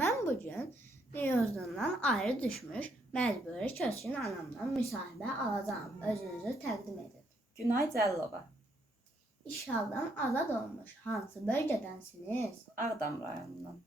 mən bu gün Niyozundan ayrı düşmüş, məcburi köçkün anamdan müsahibə alacağam. Özünüzü təqdim edin. Günay Cəllova, İşğaldan azad olmuş hansı bölgədənsiniz? Ağdam rayonundan.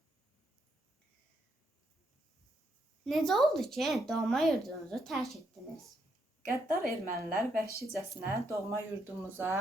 Necə oldu ki, doğma yurdunuzu tərk etdiniz? Qəddar ermənilər vəhşicəsinə doğma yurdumuza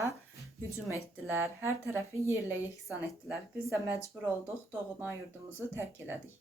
hücum etdilər. Hər tərəfi yerlə yeksan etdilər. Biz də məcbur olduq doğma yurdumuzu tərk elədik.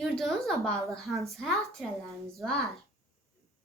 Yurdunuzla bağlı hansı xatirələriniz var?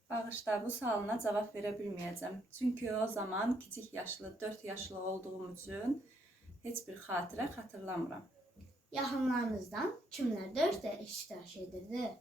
Bağışla, bu sualına cavab verə bilməyəcəm. Çünki o zaman kiçik yaşlı, 4 yaşlı olduğum üçün heç bir xatirə xatırlamıram. Yaxınlarınızdan kimlər döyüşdə iştirak edirdi?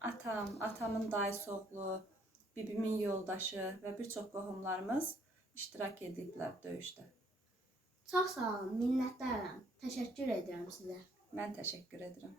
Atam, atamın dayısı oğlu, bibimin yoldaşı və bir çox qohumlarımız iştirak ediblər döyüşdə. Çox sağ olun, minnətdaram. Təşəkkür edirəm sizə. Mən təşəkkür edirəm.